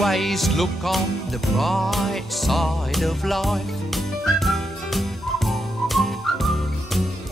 Always look on the bright side of life.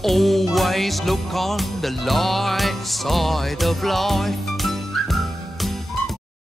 Always look on the light side of life.